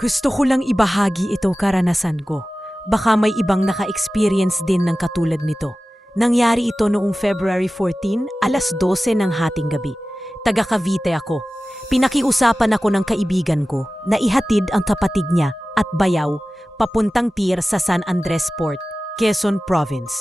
Gusto ko lang ibahagi ito karanasan ko. Baka may ibang naka-experience din ng katulad nito. Nangyari ito noong February 14, alas 12 ng hating gabi. Taga Cavite ako. Pinakiusapan ako ng kaibigan ko na ihatid ang kapatid niya at bayaw papuntang pier sa San Andres Port, Quezon Province.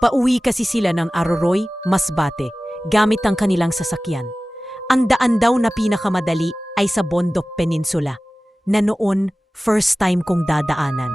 Pauwi kasi sila ng Aroroy, Masbate, gamit ang kanilang sasakyan. Ang daan daw na pinakamadali ay sa Bondok Peninsula, na noon first time kong dadaanan.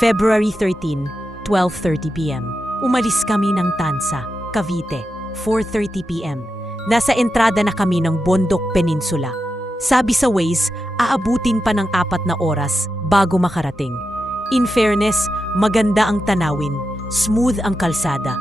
February 13, 12.30pm. Umalis kami ng Tansa, Cavite, 4.30pm. Nasa entrada na kami ng Bondok Peninsula. Sabi sa Waze, aabutin pa ng apat na oras bago makarating. In fairness, maganda ang tanawin, smooth ang kalsada.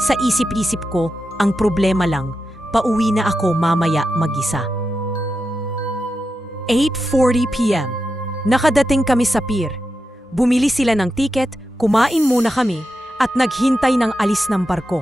Sa isip-isip ko, ang problema lang, pauwi na ako mamaya mag-isa. 8.40pm. Nakadating kami sa pier. Bumili sila ng tiket, kumain muna kami, at naghintay ng alis ng barko.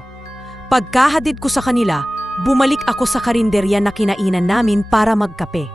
Pagkahadid ko sa kanila, bumalik ako sa karinderya na kinainan namin para magkape.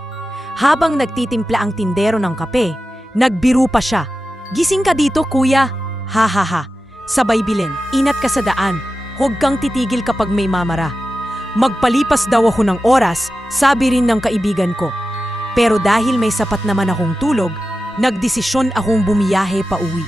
Habang nagtitimpla ang tindero ng kape, nagbiro pa siya. Gising ka dito, kuya. Ha ha ha. Sabay bilin, inat ka sa daan. Huwag kang titigil kapag may mamara. Magpalipas daw ako ng oras, sabi rin ng kaibigan ko. Pero dahil may sapat naman akong tulog, nagdesisyon akong bumiyahe pa uwi.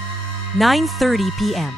9.30pm.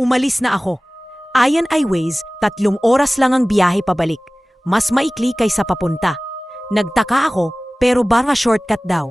Umalis na ako. Ayan ay Waze, tatlong oras lang ang biyahe pabalik. Mas maikli kaysa papunta. Nagtaka ako, pero baka shortcut daw.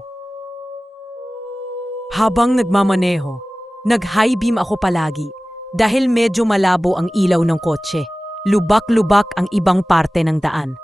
Habang nagmamaneho, nag-high beam ako palagi dahil medyo malabo ang ilaw ng kotse. Lubak-lubak ang ibang parte ng daan.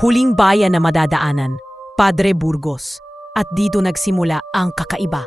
Huling bayan na madadaanan, Padre Burgos. At dito nagsimula ang kakaiba.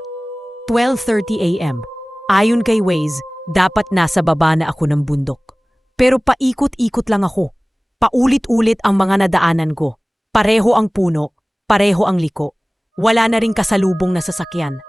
12.30 a.m. Ayon kay Waze, dapat nasa baba na ako ng bundok. Pero paikot-ikot lang ako. Paulit-ulit ang mga nadaanan ko. Pareho ang puno, pareho ang liko. Wala na ring kasalubong na sasakyan.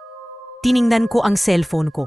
Tiningnan ko ang cellphone ko.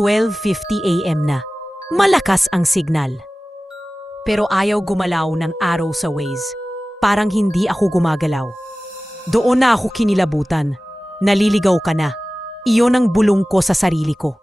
12.50 a.m. na. Malakas ang signal. Pero ayaw gumalaw ng araw sa Waze. Parang hindi ako gumagalaw. Doon na ako kinilabutan. Naliligaw ka na. Iyon ang bulong ko sa sarili ko.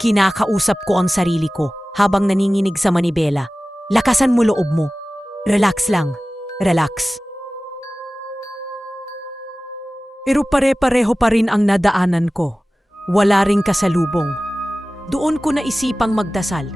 Kinakausap ko ang sarili ko habang naninginig sa manibela. Lakasan mo loob mo. Relax lang. Relax. Pero pare-pareho pa rin ang nadaanan ko. Wala ring kasalubong. Doon ko naisipang magdasal.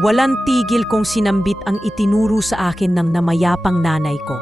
Walang tigil kong sinambit ang itinuro sa akin ng namayapang nanay ko.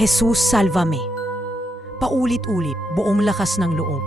Jesus salvame. Paulit-ulit, buong lakas ng loob.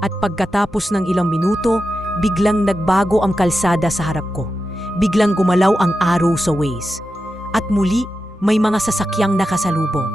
At pagkatapos ng ilang minuto, biglang nagbago ang kalsada sa harap ko. Biglang gumalaw ang araw sa Waze. At muli, may mga sasakyang nakasalubong.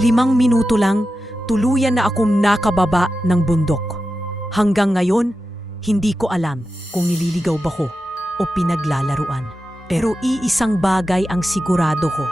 Limang minuto lang, tuluyan na akong nakababa ng bundok. Hanggang ngayon, hindi ko alam kung nililigaw ba ko o pinaglalaruan. Pero iisang bagay ang sigurado ko.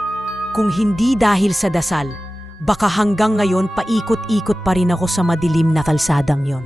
Kung hindi dahil sa dasal, baka hanggang ngayon paikot-ikot pa rin ako sa madilim na kalsadang yon.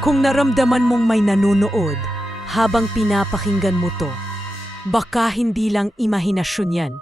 Kung naramdaman mong may nanonood habang pinapakinggan mo to, baka hindi lang imahinasyon yan.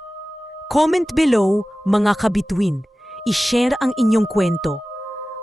Comment below, mga kabituin. I-share ang inyong kwento.